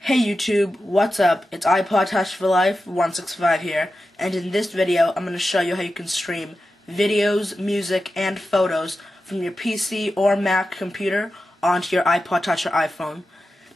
Hey YouTube, what's up? It's iPod Touch for Life 165 here, and in this video I'm going to show you how you can stream videos, music, and photos from your PC or Mac computer onto your iPod Touch or iPhone.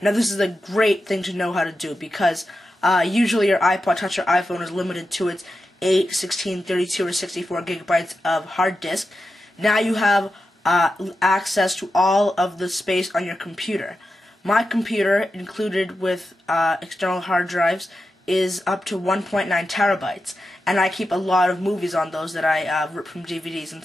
Now this is a great thing to know how to do because uh, usually your iPod Touch or iPhone is limited to its 8, 16, 32, or 64 gigabytes of hard disk. Now you have uh, access to all of the space on your computer. My computer, included with uh, external hard drives, is up to 1.9 terabytes, and I keep a lot of movies on those that I uh, rip from DVDs and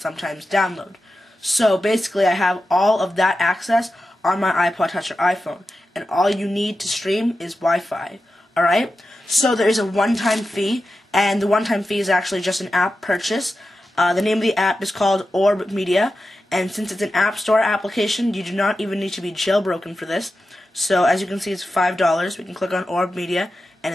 sometimes download. So basically, I have all of that access on my iPod Touch or iPhone, and all you need to stream is Wi-Fi. All right. So there is a one-time fee, and the one-time fee is actually just an app purchase. Uh, the name of the app is called Orb Media, and since it's an App Store application, you do not even need to be jailbroken for this. So as you can see, it's $5. We can click on Orb Media and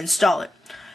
install it.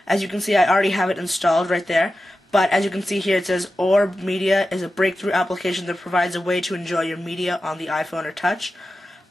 As you can see, I already have it installed right there. But as you can see here, it says Orb Media is a breakthrough application that provides a way to enjoy your media on the iPhone or Touch.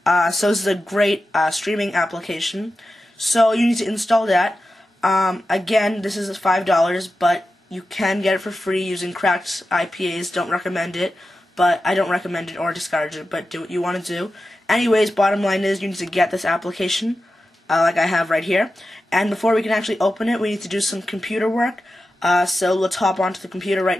Uh, so this is a great uh, streaming application. So you need to install that. Um, again, this is $5, but you can get it for free using cracked IPAs. Don't recommend it but I don't recommend it or discourage it, but do what you want to do. Anyways, bottom line is you need to get this application, uh, like I have right here. And before we can actually open it, we need to do some computer work. Uh, so let's hop onto the computer right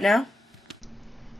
now.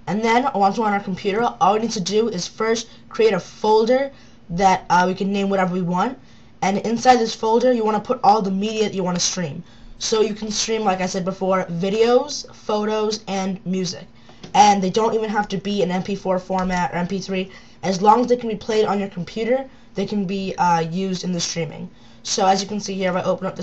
And then, once we're on our computer, all we need to do is first create a folder that uh, we can name whatever we want. And inside this folder, you want to put all the media that you want to stream. So you can stream, like I said before, videos, photos, and music and they don't even have to be in MP4 format or MP3. As long as they can be played on your computer, they can be uh, used in the streaming. So as you can see here, if I open up the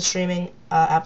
streaming uh,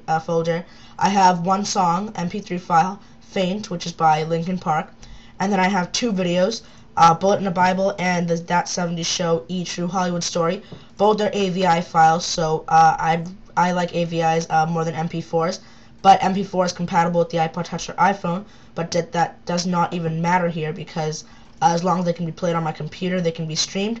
uh, folder, I have one song, MP3 file, Faint, which is by Linkin Park, and then I have two videos, uh, Bullet in the Bible and the That 70s Show E True Hollywood Story. Both are AVI files, so uh, I I like AVIs uh, more than MP4s but MP4 is compatible with the iPod Touch or iPhone, but that, that does not even matter here because uh, as long as they can be played on my computer, they can be streamed.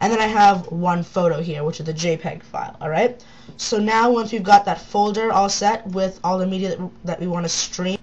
And then I have one photo here, which is the JPEG file, alright? So now once we've got that folder all set with all the media that, that we want to stream,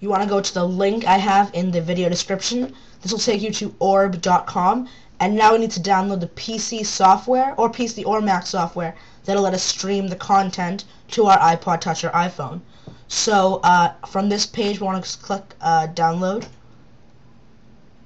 you want to go to the link I have in the video description. This will take you to orb.com, and now we need to download the PC software, or PC or Mac software, that'll let us stream the content to our iPod Touch or iPhone. So uh, from this page, we want to click uh, download.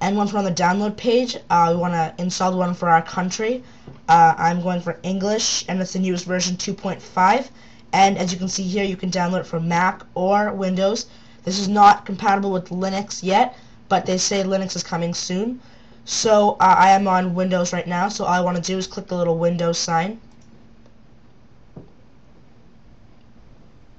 And once we're on the download page, uh, we want to install the one for our country. Uh, I'm going for English, and it's the newest version 2.5. And as you can see here, you can download it for Mac or Windows. This is not compatible with Linux yet, but they say Linux is coming soon. So uh, I am on Windows right now, so all I want to do is click the little Windows sign.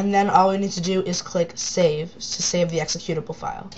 And then all we need to do is click save to save the executable file.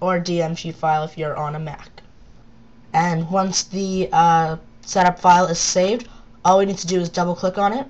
Or DMG file if you're on a Mac. And once the uh, setup file is saved all we need to do is double click on it.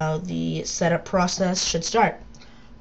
Now the setup process should start.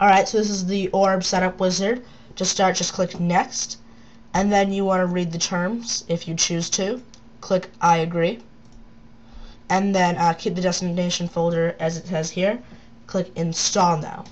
Alright so this is the orb setup wizard. To start just click next. And then you want to read the terms if you choose to. Click I agree and then uh, keep the destination folder as it says here. Click install now.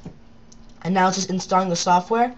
And now it's just installing the software.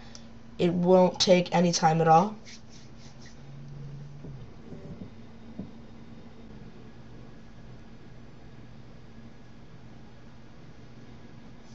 It won't take any time at all.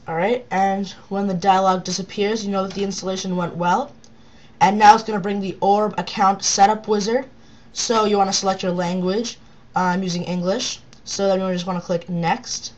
Alright, and when the dialog disappears, you know that the installation went well. And now it's going to bring the Orb account setup wizard. So you want to select your language. I'm using English. So then we just want to click next.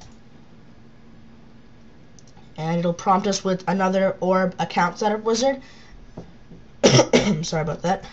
And it'll prompt us with another orb account setup wizard. Sorry about that.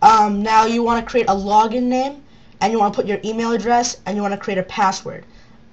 Um, now you want to create a login name and you want to put your email address and you want to create a password.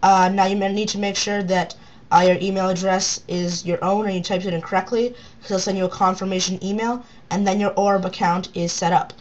Uh, now you may need to make sure that uh, your email address is your own and you typed it in correctly because it'll send you a confirmation email and then your orb account is set up.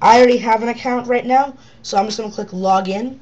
I already have an account right now so I'm just going to click login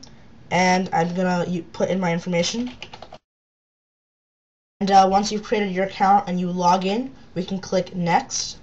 and I'm gonna put in my information. And uh, once you've created your account and you log in, we can click next.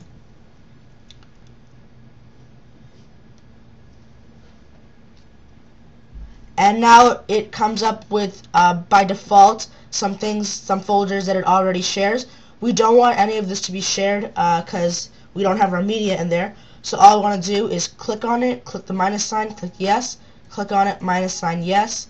And now it comes up with, uh, by default, some things, some folders that it already shares. We don't want any of this to be shared because uh, we don't have our media in there. So all I want to do is click on it, click the minus sign, click yes, click on it minus sign yes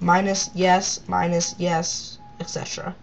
minus yes minus yes etc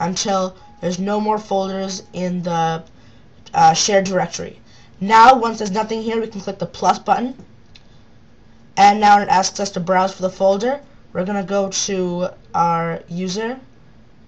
until there's no more folders in the uh, shared directory. Now once there's nothing here we can click the plus button. And now it asks us to browse for the folder. We're gonna go to our user.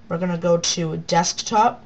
We're gonna go to desktop.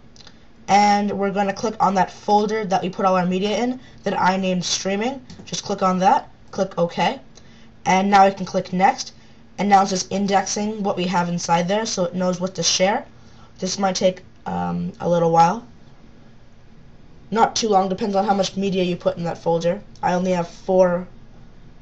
And we're gonna click on that folder that we put all our media in that I named streaming. Just click on that. Click OK and now we can click next and now it's just indexing what we have inside there so it knows what to share this might take um, a little while not too long depends on how much media you put in that folder I only have four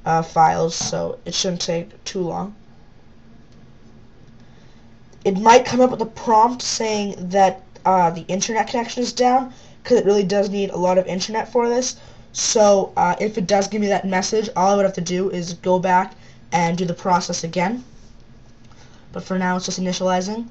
uh, files, so it shouldn't take too long. It might come up with a prompt saying that uh, the internet connection is down, because it really does need a lot of internet for this. So uh, if it does give me that message, all I would have to do is go back and do the process again. But for now, it's just initializing.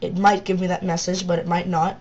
It might give me that message, but it might not.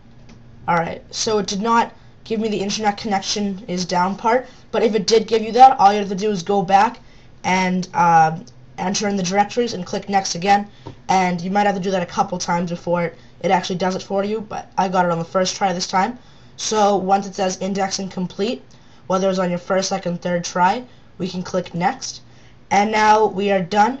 Alright, so it did not give me the internet connection is down part. But if it did give you that, all you have to do is go back and uh, enter in the directories and click next again. And you might have to do that a couple times before it, it actually does it for you. But I got it on the first try this time. So once it says indexing complete, whether it's on your first, second, third try, we can click next. And now we are done.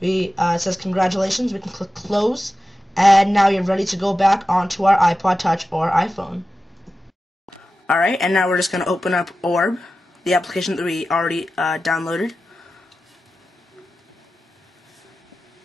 We uh, it says congratulations. We can click close. And now you're ready to go back onto our iPod Touch or iPhone. Alright, and now we're just going to open up Orb, the application that we already uh, downloaded.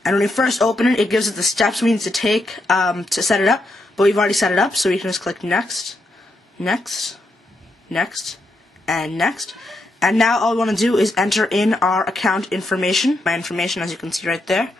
And when we first open it, it gives us the steps we need to take um, to set it up. But we've already set it up, so we can just click Next, Next, Next, and Next. And now all we want to do is enter in our account information, my information as you can see right there.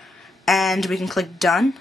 And we can click Done.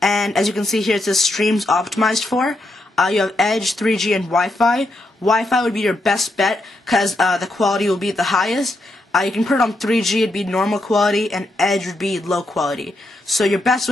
And as you can see here, it says Streams Optimized For. Uh, you have Edge, 3G, and Wi-Fi. Wi-Fi would be your best bet because uh, the quality will be the highest. Uh, you can put it on 3G, it'd be normal quality, and Edge would be low quality. So your best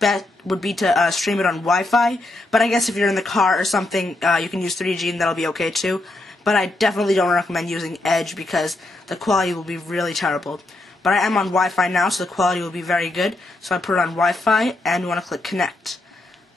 bet would be to uh, stream it on Wi-Fi. But I guess if you're in the car or something, uh, you can use 3G, and that'll be okay too. But I definitely don't recommend using Edge because the quality will be really terrible. But I am on Wi-Fi now, so the quality will be very good. So I put it on Wi-Fi, and we want to click Connect.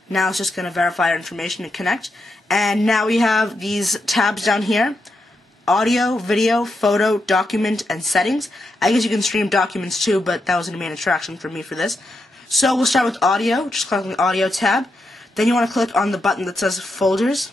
Now it's just going to verify our information and connect. And now we have these tabs down here. Audio, video, photo, document, and settings. I guess you can stream documents too, but that was the main attraction for me for this. So we'll start with audio. Just click on the audio tab. Then you want to click on the button that says folders.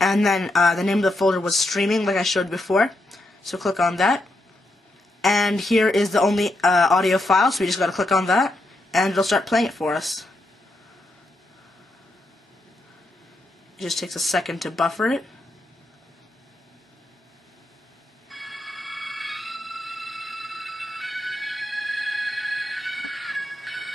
And then uh, the name of the folder was streaming, like I showed before. So click on that. And here is the only uh, audio file, so we just got to click on that. And it'll start playing it for us. It just takes a second to buffer it.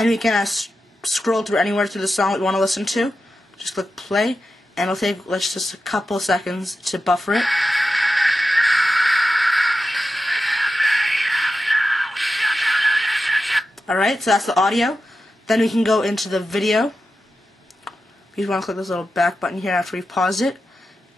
And we can uh, scroll through anywhere through the song we want to listen to. Just click play, and it'll take let's just a couple seconds to buffer it. Alright, so that's the audio. Then we can go into the video. We want to click this little back button here after we've paused it.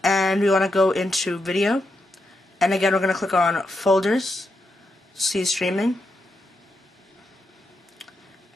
And we want to go into video. And again, we're going to click on folders, see streaming.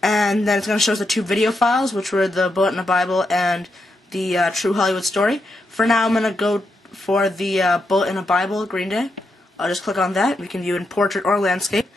And then it's going to show us the two video files, which were the Bullet in the Bible and the uh, True Hollywood Story. For now, I'm going to go for the uh, Bullet in a Bible, Green Day. I'll just click on that. We can view in portrait or landscape.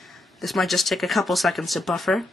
This might just take a couple seconds to buffer.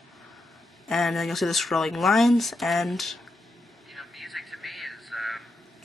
And then you'll see the scrolling lines, and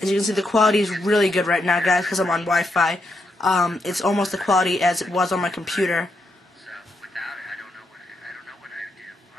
as you can see, the quality is really good right now, guys, because I'm on Wi-Fi. Um, it's almost the quality as it was on my computer.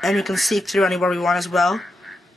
And we can see through anywhere we want as well.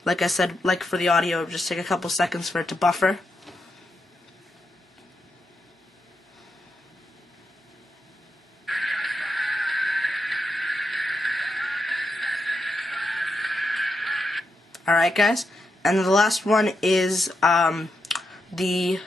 Like I said, like for the audio, just take a couple seconds for it to buffer. Alright guys, And the last one is um, the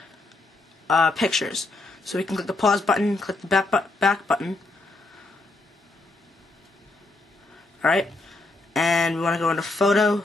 uh, pictures. So we can click the pause button, click the back, bu back button. Alright, and we want to go into photo,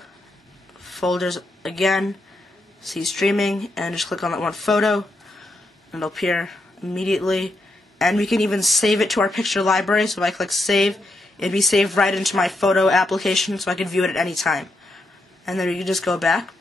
folders again, see streaming, and just click on that one photo, and it'll appear immediately. And we can even save it to our picture library, so if I click save, it'd be saved right into my photo application, so I can view it at any time. And then we can just go back.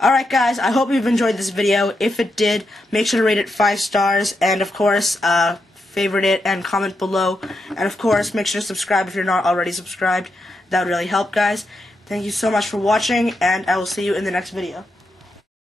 Alright guys, I hope you've enjoyed this video. If it did, make sure to rate it 5 stars, and of course, uh, favorite it, and comment below. And of course, make sure to subscribe if you're not already subscribed. That would really help, guys. Thank you so much for watching, and I will see you in the next video.